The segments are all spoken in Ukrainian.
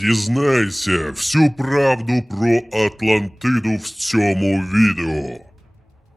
Дізнайся всю правду про Атлантиду в цьому відео.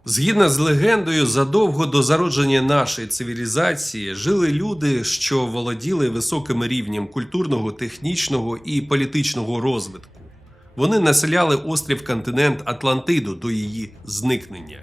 Згідно з легендою, задовго до зародження нашої цивілізації жили люди, що володіли високим рівнем культурного, технічного і політичного розвитку. Вони населяли острів континент Атлантиду до її зникнення.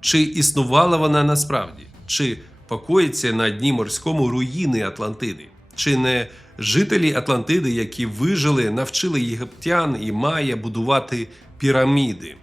Чи існувала вона насправді? Чи покоїться на дні морському руїни Атлантиди? Чи не жителі Атлантиди, які вижили, навчили єгиптян і майя будувати піраміди?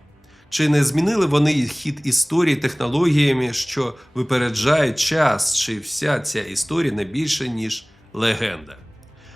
Чи не змінили вони хід історії технологіями, що випереджають час, чи вся ця історія не більше, ніж легенда?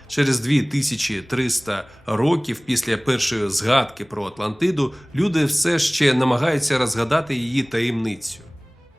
Через 2300 років після першої згадки про Атлантиду люди все ще намагаються розгадати її таємницю.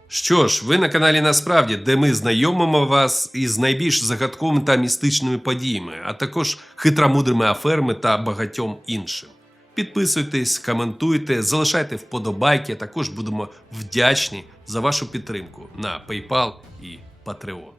Що ж, ви на каналі Насправді, де ми знайомимо вас із найбільш загадковими та містичними подіями, а також хитромудрими аферами та багатьом іншим. Підписуйтесь, коментуйте, залишайте вподобайки, також будемо вдячні за вашу підтримку на PayPal і Patreon.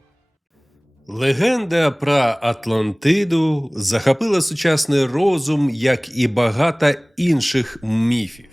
Легенда про Атлантиду захопила сучасний розум, як і багато інших міфів.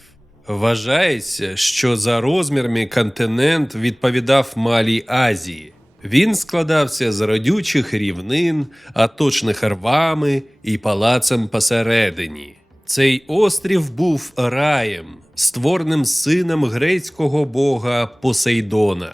Вважається, що за розмірами континент відповідав Малій Азії. Він складався з родючих рівнин, оточених рвами і палацем посередині. Цей острів був раєм, створеним сином грецького бога Посейдона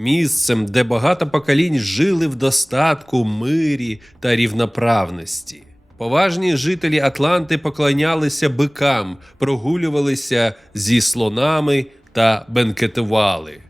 місцем, де багато поколінь жили в достатку, мирі та рівноправності. Поважні жителі Атланти поклонялися бикам, прогулювалися зі слонами та бенкетували.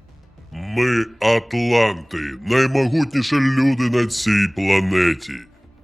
Ми Атланти, наймогутніші люди на цій планеті.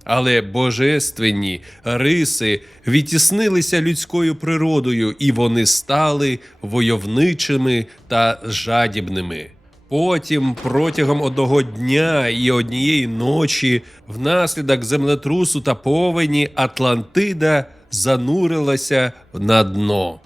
Але божественні риси відтіснилися людською природою, і вони стали войовничими та жадібними. Потім, протягом одного дня і однієї ночі, внаслідок землетрусу та повені Атлантида занурилася на дно.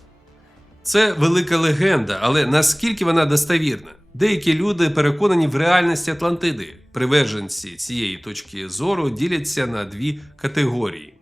Це велика легенда, але наскільки вона достовірна? Деякі люди переконані в реальності Атлантиди. Приверженці цієї точки зору діляться на дві категорії: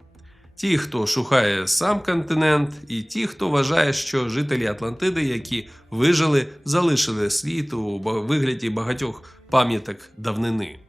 ті, хто шукає сам континент, і ті, хто вважає, що жителі Атлантиди, які вижили, залишили світ у вигляді багатьох пам'яток давнини.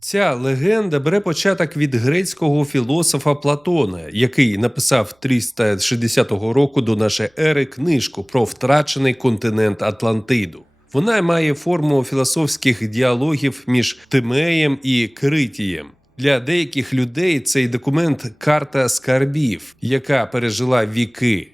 Ця легенда бере початок від грецького філософа Платона, який написав 360 року до нашої ери книжку про втрачений континент Атлантиду. Вона має форму філософських діалогів між Тимеєм і Критієм. Для деяких людей цей документ карта скарбів, яка пережила віки.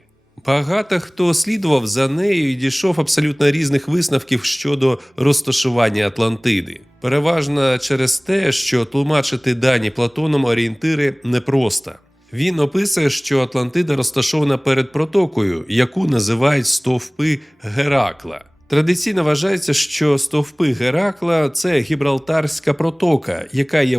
Багато хто слідував за нею і дійшов абсолютно різних висновків щодо розташування Атлантиди. Переважно через те, що тлумачити дані Платоном орієнтири непросто. Він описує, що Атлантида розташована перед протокою, яку називають стовпи Геракла. Традиційно вважається, що стовпи Геракла це Гібралтарська протока, яка є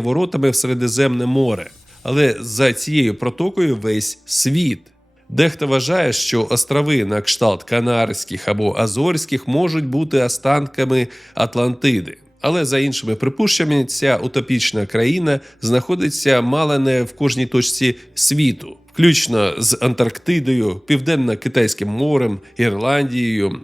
воротами в Середземне море. Але за цією протокою весь світ. Дехто вважає, що острови на кшталт Канарських або Азорських можуть бути останками Атлантиди. Але за іншими припущеннями, ця утопічна країна знаходиться мало не в кожній точці світу, включно з Антарктидою, Південно-Китайським морем, Ірландією,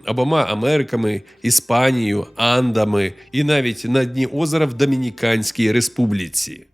обома Америками, Іспанією, Андами і навіть на дні озера в Домініканській Республіці.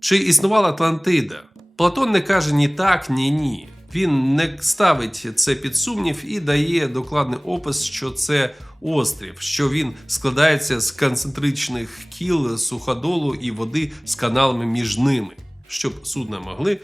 Чи існувала Атлантида? Платон не каже ні так, ні ні. Він не ставить це під сумнів і дає докладний опис, що це острів, що він складається з концентричних кіл суходолу і води з каналами між ними, щоб судна могли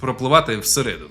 пропливати всередину.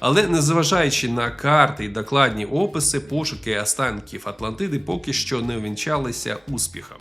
Але незважаючи на карти і докладні описи, пошуки останків Атлантиди поки що не увінчалися успіхом.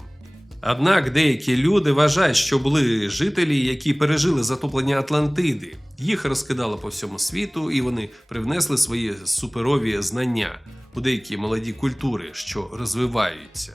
Однак деякі люди вважають, що були жителі, які пережили затоплення Атлантиди. Їх розкидало по всьому світу, і вони привнесли свої суперові знання у деякі молоді культури, що розвиваються.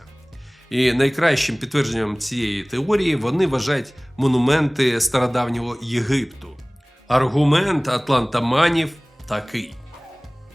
І найкращим підтвердженням цієї теорії вони вважають монументи стародавнього Єгипту. Аргумент атлантаманів такий.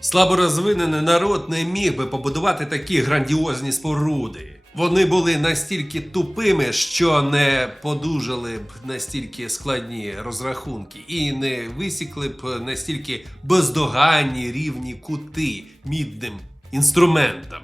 Слабо розвинений народ не міг би побудувати такі грандіозні споруди. Вони були настільки тупими, що не подужали б настільки складні розрахунки, і не висікли б настільки бездоганні рівні кути мідним інструментам.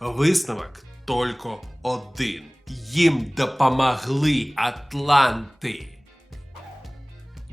Висновок тільки один. Їм допомогли Атланти.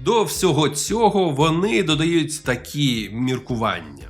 До всього цього вони додають такі міркування.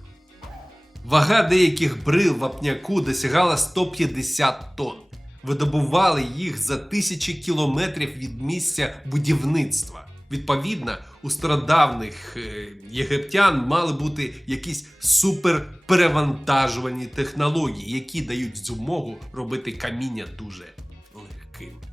Вага деяких брил вапняку досягала 150 тонн. Видобували їх за тисячі кілометрів від місця будівництва. Відповідно, у стародавних е, єгиптян мали бути якісь суперперевантажувані технології, які дають змогу робити каміння дуже легким.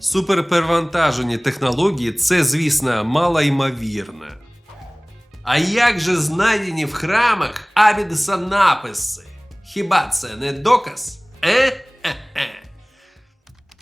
Суперперевантажені технології це, звісно, малоймовірно. А як же знайдені в храмах Абідеса написи? Хіба це не доказ? Е?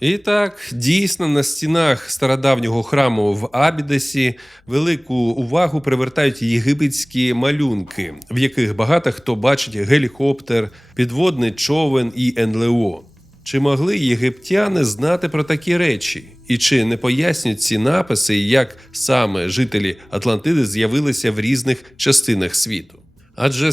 І так, дійсно, на стінах стародавнього храму в Абідесі велику увагу привертають єгипетські малюнки, в яких багато хто бачить гелікоптер, підводний човен і НЛО. Чи могли єгиптяни знати про такі речі? І чи не пояснюють ці написи, як саме жителі Атлантиди з'явилися в різних частинах світу? Адже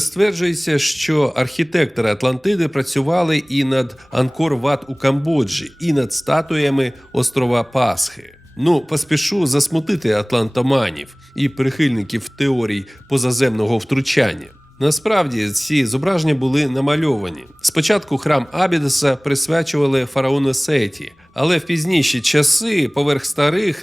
стверджується, що архітектори Атлантиди працювали і над Анкор-Ват у Камбоджі, і над статуями острова Пасхи. Ну, поспішу засмутити атлантоманів і прихильників теорій позаземного втручання. Насправді ці зображення були намальовані. Спочатку храм Абідеса присвячували фараону Сеті, але в пізніші часи поверх старих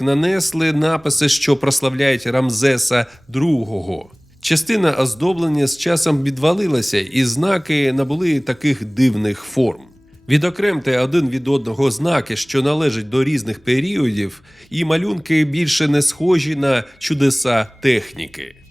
нанесли написи, що прославляють Рамзеса II. Частина оздоблення з часом відвалилася, і знаки набули таких дивних форм. Відокремте один від одного знаки, що належать до різних періодів, і малюнки більше не схожі на чудеса техніки.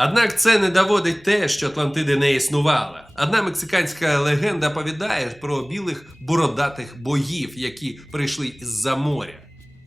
Однак це не доводить те, що Атлантиди не існувала. Одна мексиканська легенда повідає про білих бородатих богів, які прийшли із-за моря.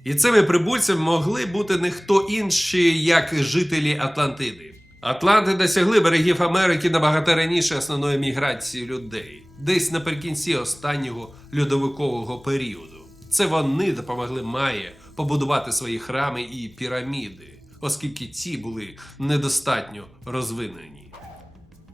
І цими прибульцями могли бути не хто інші, як жителі Атлантиди. Атланти досягли берегів Америки набагато раніше основної міграції людей, десь наприкінці останнього льодовикового періоду. Це вони допомогли Майя побудувати свої храми і піраміди, оскільки ці були недостатньо розвинені.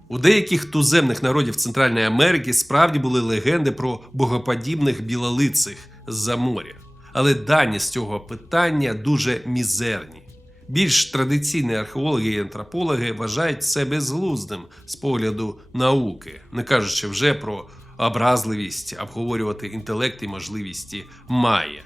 У деяких туземних народів Центральної Америки справді були легенди про богоподібних білолицих з-за моря. Але дані з цього питання дуже мізерні. Більш традиційні археологи і антропологи вважають це безглуздим з погляду науки, не кажучи вже про образливість обговорювати інтелект і можливості Майя.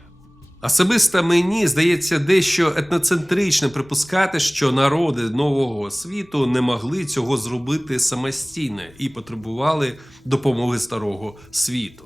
Особисто мені здається дещо етноцентрично припускати, що народи нового світу не могли цього зробити самостійно і потребували допомоги старого світу.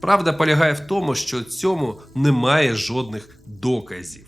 Правда полягає в тому, що цьому немає жодних доказів.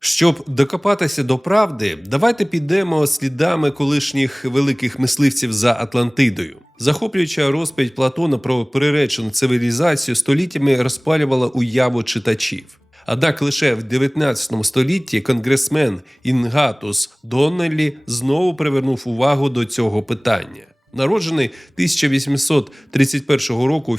Щоб докопатися до правди, давайте підемо слідами колишніх великих мисливців за Атлантидою. Захоплююча розповідь Платона про приречену цивілізацію століттями розпалювала уяву читачів. Однак лише в 19 столітті конгресмен Інгатус Доннеллі знову привернув увагу до цього питання. Народжений 1831 року у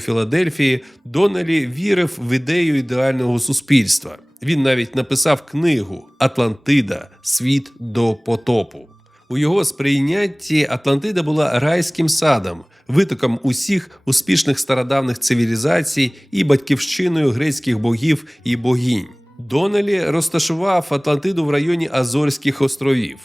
Філадельфії, Доннеллі вірив в ідею ідеального суспільства. Він навіть написав книгу Атлантида Світ до потопу. У його сприйнятті Атлантида була райським садом, витоком усіх успішних стародавних цивілізацій і батьківщиною грецьких богів і богінь. Донелі розташував Атлантиду в районі Азорських островів.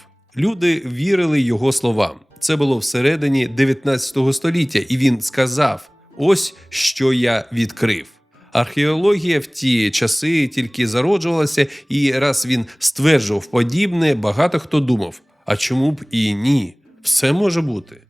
Люди вірили його словам. Це було всередині 19 століття, і він сказав: Ось що я відкрив. Археологія в ті часи тільки зароджувалася, і раз він стверджував подібне, багато хто думав: а чому б і ні? Все може бути.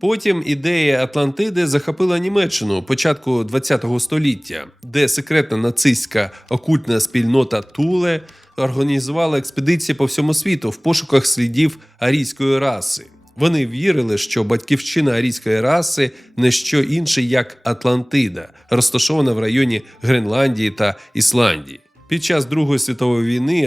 Потім ідея Атлантиди захопила Німеччину початку ХХ століття, де секретна нацистська окультна спільнота Туле організувала експедиції по всьому світу в пошуках слідів арійської раси. Вони вірили, що батьківщина арійської раси не що інше, як Атлантида, розташована в районі Гренландії та Ісландії. Під час Другої світової війни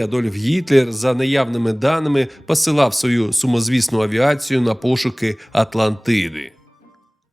Адольф Гітлер, за наявними даними, посилав свою сумозвісну авіацію на пошуки Атлантиди.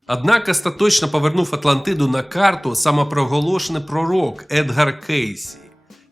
Однак остаточно повернув Атлантиду на карту самопроголошений пророк Едгар Кейсі.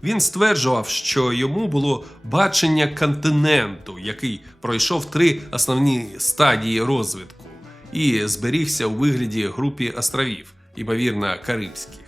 Він стверджував, що йому було бачення континенту, який пройшов три основні стадії розвитку, і зберігся у вигляді групі островів, ймовірно, Карибських.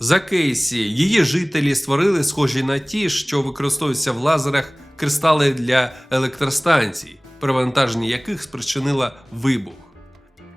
За Кейсі її жителі створили схожі на ті, що використовуються в лазерах кристали для електростанцій, перевантаження яких спричинила вибух.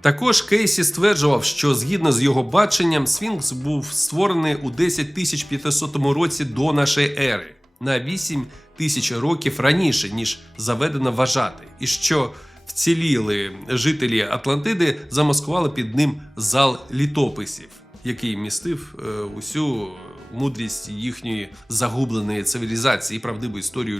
Також Кейсі стверджував, що згідно з його баченням, Сфінкс був створений у 10500 році до нашої ери, на 8 тисяч років раніше, ніж заведено вважати, і що вціліли жителі Атлантиди замаскували під ним зал літописів, який містив е, усю мудрість їхньої загубленої цивілізації і правдиву історію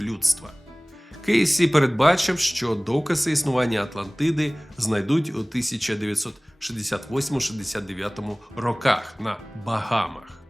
людства. Кейсі передбачив, що докази існування Атлантиди знайдуть у 1968-69 роках на Багамах.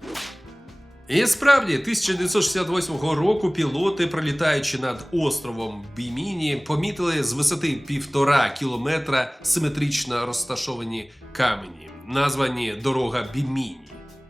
І справді, 1968 року пілоти, пролітаючи над островом Біміні, помітили з висоти півтора кілометра симетрично розташовані камені, названі дорога Біміні.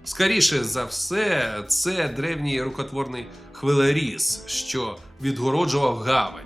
Скоріше за все, це древній рукотворний хвилеріз, що відгороджував гавань.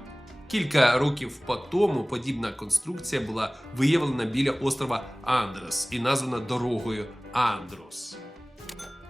Кілька років по тому подібна конструкція була виявлена біля острова Андрос і названа дорогою Андрос.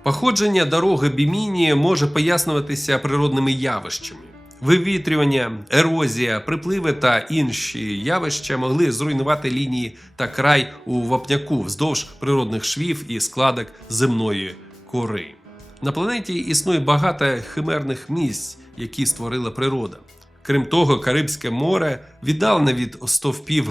Походження дороги Біміні може пояснюватися природними явищами. Вивітрювання, ерозія, припливи та інші явища могли зруйнувати лінії та край у вапняку вздовж природних швів і складок земної кори. На планеті існує багато химерних місць, які створила природа. Крім того, Карибське море віддалене від стовпів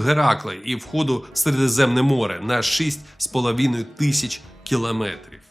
Геракла і входу в Середземне море на 6,5 тисяч кілометрів.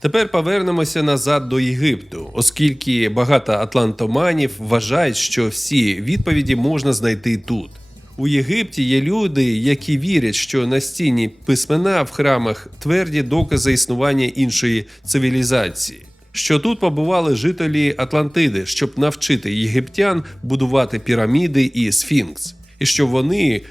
Тепер повернемося назад до Єгипту, оскільки багато атлантоманів вважають, що всі відповіді можна знайти тут. У Єгипті є люди, які вірять, що настінні письмена в храмах тверді докази існування іншої цивілізації. Що тут побували жителі Атлантиди, щоб навчити єгиптян будувати піраміди і сфінкс, і що вони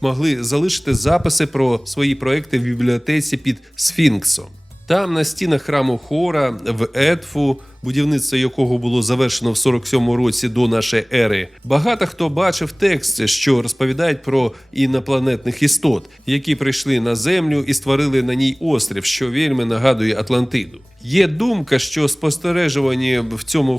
могли залишити записи про свої проекти в бібліотеці під сфінксом. Там на стінах храму Хора в Едфу, будівництво якого було завершено в 47 році до нашої ери, багато хто бачив тексти, що розповідають про інопланетних істот, які прийшли на землю і створили на ній острів, що вельми нагадує Атлантиду. Є думка, що спостережувані в цьому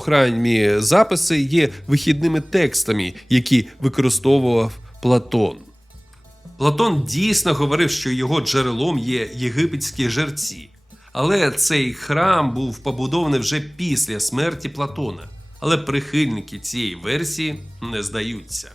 храмі записи є вихідними текстами, які використовував Платон. Платон дійсно говорив, що його джерелом є єгипетські жерці. Але цей храм був побудований вже після смерті Платона. Але прихильники цієї версії не здаються.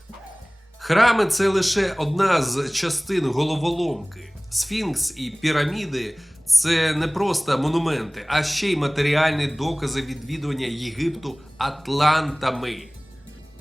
Храми це лише одна з частин головоломки. Сфінкс і піраміди це не просто монументи, а ще й матеріальні докази відвідування Єгипту Атлантами.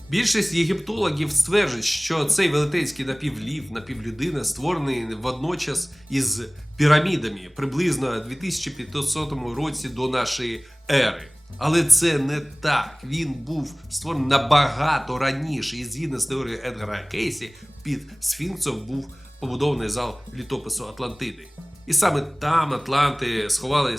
Більшість єгиптологів стверджують, що цей велетенський напівлів, напівлюдина створений водночас із пірамідами приблизно 2500 році до нашої ери. Але це не так. Він був створений набагато раніше. І згідно з теорією Едгара Кейсі, під Сфінксом був побудований зал літопису Атлантиди. І саме там Атланти сховали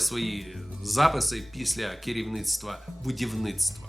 свої записи після керівництва будівництва.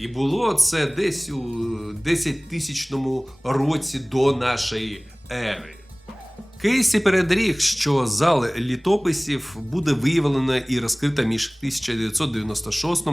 І було це десь у 10 тисячному році до нашої ери. Кейсі передріг, що зал літописів буде виявлено і розкрита між 1996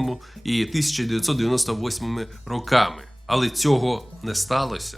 і 1998 роками, але цього не сталося.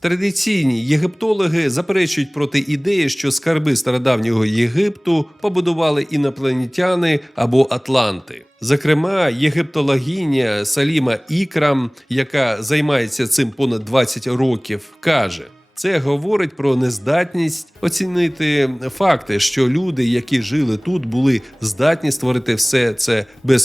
Традиційні єгиптологи заперечують проти ідеї, що скарби стародавнього Єгипту побудували інопланетяни або Атланти. Зокрема, єгиптологиня Саліма Ікрам, яка займається цим понад 20 років, каже. Це говорить про нездатність оцінити факти, що люди, які жили тут, були здатні створити все це без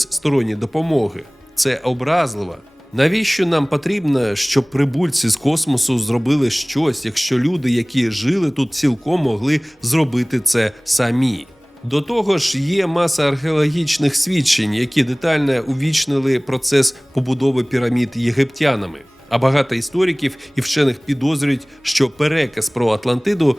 сторонньої допомоги. Це образливо. Навіщо нам потрібно, щоб прибульці з космосу зробили щось, якщо люди, які жили тут, цілком могли зробити це самі? До того ж, є маса археологічних свідчень, які детально увічнили процес побудови пірамід єгиптянами. А багато істориків і вчених підозрюють, що переказ про Атлантиду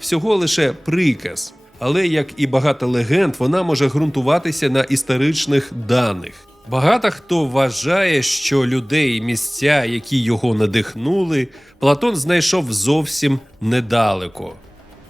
всього лише приказ. Але як і багато легенд, вона може ґрунтуватися на історичних даних. Багато хто вважає, що людей і місця, які його надихнули, Платон знайшов зовсім недалеко.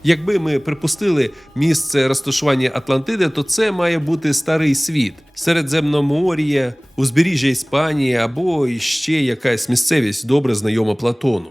Якби ми припустили місце розташування Атлантиди, то це має бути старий світ, Середземномор'я, узбережжя Іспанії або ще якась місцевість добре знайома Платону.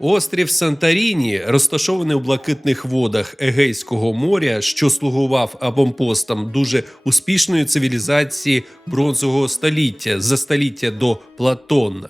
Острів Санторіні, розташований у блакитних водах Егейського моря, що слугував аванпостом дуже успішної цивілізації бронзового століття за століття до Платона.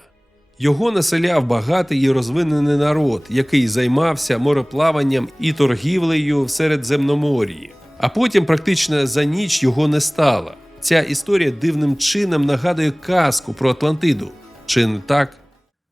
Його населяв багатий і розвинений народ, який займався мореплаванням і торгівлею в Середземномор'ї. А потім практично за ніч його не стало. Ця історія дивним чином нагадує казку про Атлантиду. Чи не так?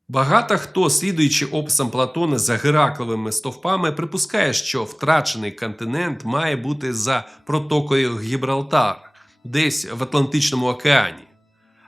Багато хто, слідуючи описам Платона за Геракловими стовпами, припускає, що втрачений континент має бути за протокою Гібралтар, десь в Атлантичному океані.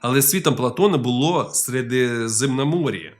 Але світом Платона було Середземномор'я.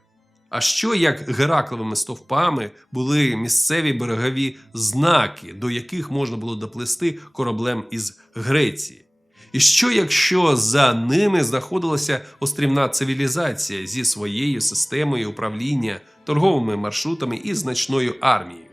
А що як Геракловими стовпами були місцеві берегові знаки, до яких можна було доплисти кораблем із Греції? І що якщо за ними знаходилася острівна цивілізація зі своєю системою управління, торговими маршрутами і значною армією?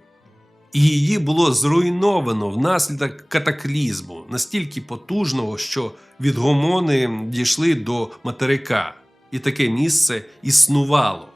І її було зруйновано внаслідок катаклізму, настільки потужного, що відгомони дійшли до материка, і таке місце існувало.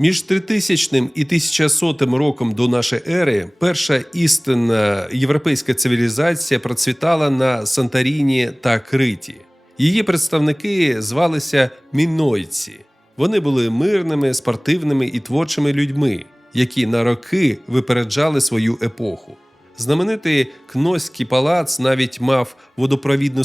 Між 3000 і 1100 роком до нашої ери перша істинна європейська цивілізація процвітала на Санторіні та Криті. Її представники звалися мінойці. Вони були мирними, спортивними і творчими людьми, які на роки випереджали свою епоху. Знаменитий Кнойський палац навіть мав водопровідну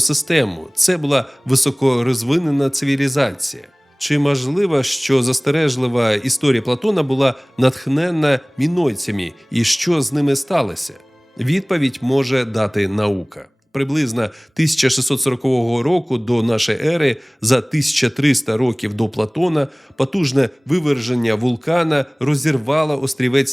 систему. Це була високорозвинена цивілізація. Чи можливо, що застережлива історія Платона була натхненна мінойцями, і що з ними сталося? Відповідь може дати наука. Приблизно 1640 року до нашої ери, за 1300 років до Платона, потужне виверження вулкана розірвало острівець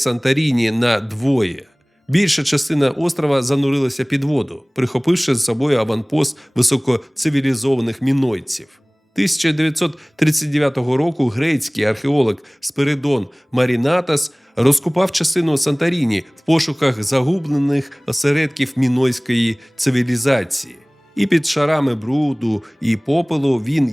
Санторіні на двоє. Більша частина острова занурилася під воду, прихопивши з собою аванпост високоцивілізованих мінойців. 1939 року грецький археолог Спиридон Марінатас розкопав частину Санторіні в пошуках загублених осередків мінойської цивілізації, і під шарами бруду і попелу він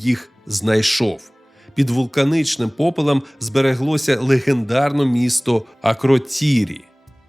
їх знайшов. Під вулканичним попелом збереглося легендарне місто Акротірі.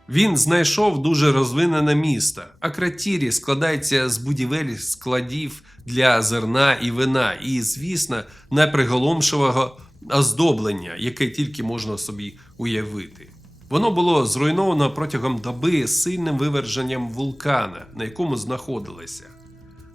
Він знайшов дуже розвинене місто. Акротірі складається з будівель складів для зерна і вина, і, звісно, найприголомшивого оздоблення, яке тільки можна собі уявити. Воно було зруйновано протягом доби сильним виверженням вулкана, на якому знаходилося.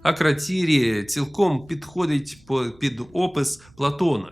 Акротірі цілком підходить під опис Платона.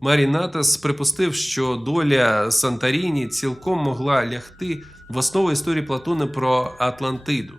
Марінатас припустив, що доля Санторіні цілком могла лягти в основу історії Платона про Атлантиду.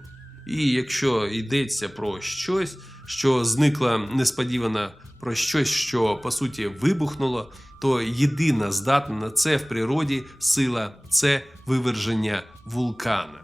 І якщо йдеться про щось, що зникло несподівано, про щось, що по суті вибухнуло, то єдина здатна на це в природі сила це виверження вулкана.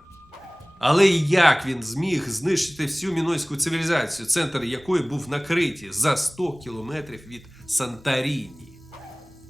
Але як він зміг знищити всю мінойську цивілізацію, центр якої був на Криті за 100 кілометрів від Санторіні?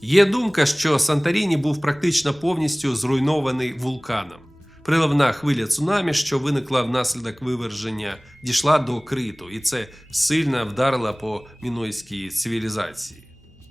Є думка, що Санторіні був практично повністю зруйнований вулканом. Приливна хвиля цунамі, що виникла внаслідок виверження, дійшла до Криту, і це сильно вдарило по мінойській цивілізації.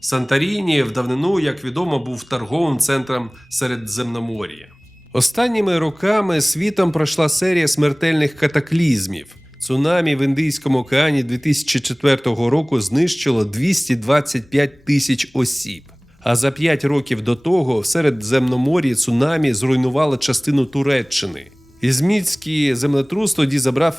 Санторіні в давнину, як відомо, був торговим центром Середземномор'я. Останніми роками світом пройшла серія смертельних катаклізмів. Цунамі в Індійському океані 2004 року знищило 225 тисяч осіб. А за 5 років до того в Середземномор'ї цунамі зруйнувало частину Туреччини. Ізміцький землетрус тоді забрав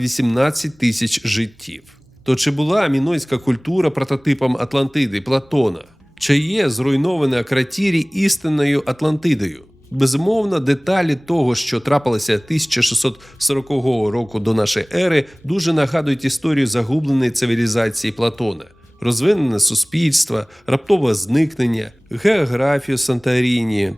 18 тисяч життів. То чи була мінойська культура прототипом Атлантиди Платона? Чи є зруйноване Акратірі істинною Атлантидою? Безумовно, деталі того, що трапилося 1640 року до нашої ери, дуже нагадують історію загубленої цивілізації Платона. розвинене суспільство, раптове зникнення, географію Санторіні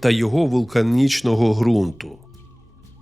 та його вулканічного ґрунту.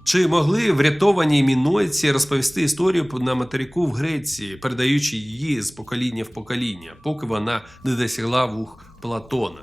Чи могли врятовані мінойці розповісти історію на материку в Греції, передаючи її з покоління в покоління, поки вона не досягла вух Платона?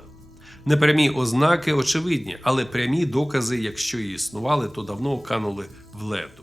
Непрямі ознаки очевидні, але прямі докази, якщо і існували, то давно канули в лету.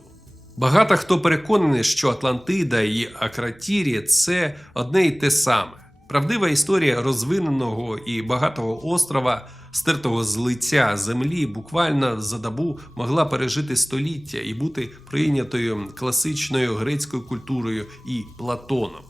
Багато хто переконаний, що Атлантида і Акратірі це одне й те саме. Правдива історія розвиненого і багатого острова, стертого з лиця землі, буквально за добу могла пережити століття і бути прийнятою класичною грецькою культурою і Платоном.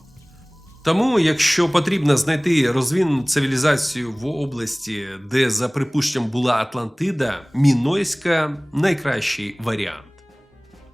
Тому, якщо потрібно знайти розвинену цивілізацію в області, де за припущенням була Атлантида, Мінойська найкращий варіант.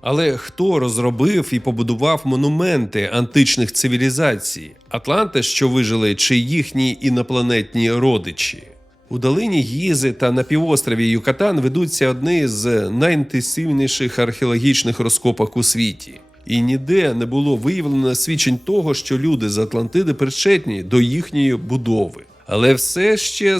Але хто розробив і побудував монументи античних цивілізацій? Атланти, що вижили, чи їхні інопланетні родичі? У долині Гізи та на півострові Юкатан ведуться одні з найінтенсивніших археологічних розкопок у світі. І ніде не було виявлено свідчень того, що люди з Атлантиди причетні до їхньої будови. Але все ще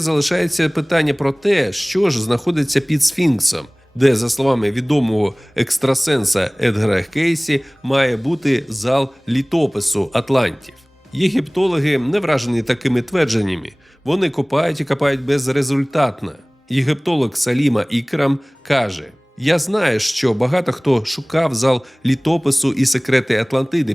залишається питання про те, що ж знаходиться під Сфінксом, де, за словами відомого екстрасенса Едгара Кейсі, має бути зал літопису Атлантів. Єгиптологи не вражені такими твердженнями. Вони копають і копають безрезультатно. Єгиптолог Саліма Ікрам каже: Я знаю, що багато хто шукав зал літопису і секрети Атлантиди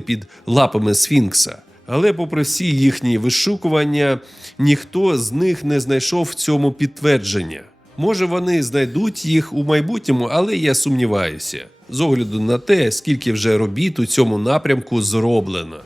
під лапами Сфінкса. Але, попри всі їхні вишукування, ніхто з них не знайшов в цьому підтвердження. Може, вони знайдуть їх у майбутньому, але я сумніваюся, з огляду на те, скільки вже робіт у цьому напрямку зроблено.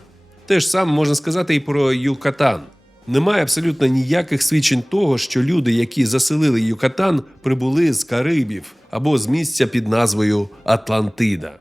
Те ж саме можна сказати і про Юкатан. Немає абсолютно ніяких свідчень того, що люди, які заселили Юкатан, прибули з Карибів або з місця під назвою Атлантида.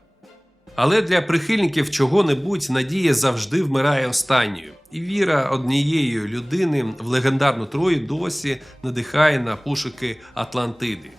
Але для прихильників чого-небудь надія завжди вмирає останньою, і віра однієї людини в легендарну Трою досі надихає на пошуки Атлантиди.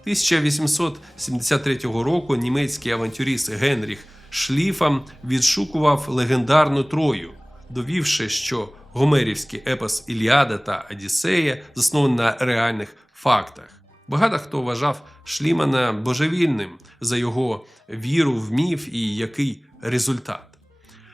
1873 року німецький авантюрист Генріх Шліфам відшукував легендарну Трою, довівши, що гомерівський епос Іліада та Одіссея заснований на реальних фактах. Багато хто вважав Шлімана божевільним за його віру в міф і який результат.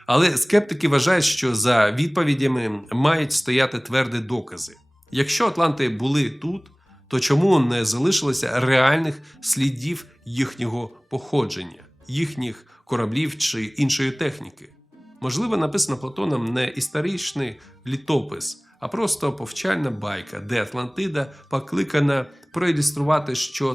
Але скептики вважають, що за відповідями мають стояти тверді докази. Якщо Атланти були тут, то чому не залишилося реальних слідів їхнього походження, їхніх кораблів чи іншої техніки? Можливо, написано Платоном не історичний літопис, а просто повчальна байка, де Атлантида покликана проілюструвати, що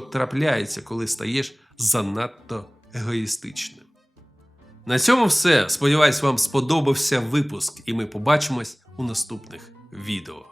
трапляється, коли стаєш занадто егоїстичним. На цьому все. Сподіваюсь, вам сподобався випуск, і ми побачимось у наступних відео.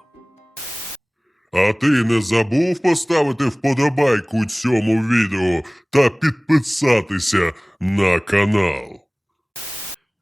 А ти не забув поставити вподобайку цьому відео та підписатися на канал.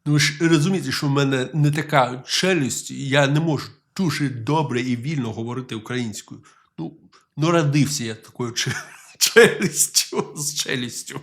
Ну ви ж розумієте, що в мене не така челюсть, і я не можу дуже добре і вільно говорити українською. Ну, ну родився я такою челюстю з челюстю.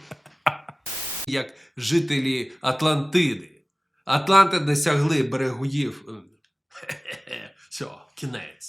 Як жителі Атлантиди. Атланти досягли берегуїв. Все, кінець.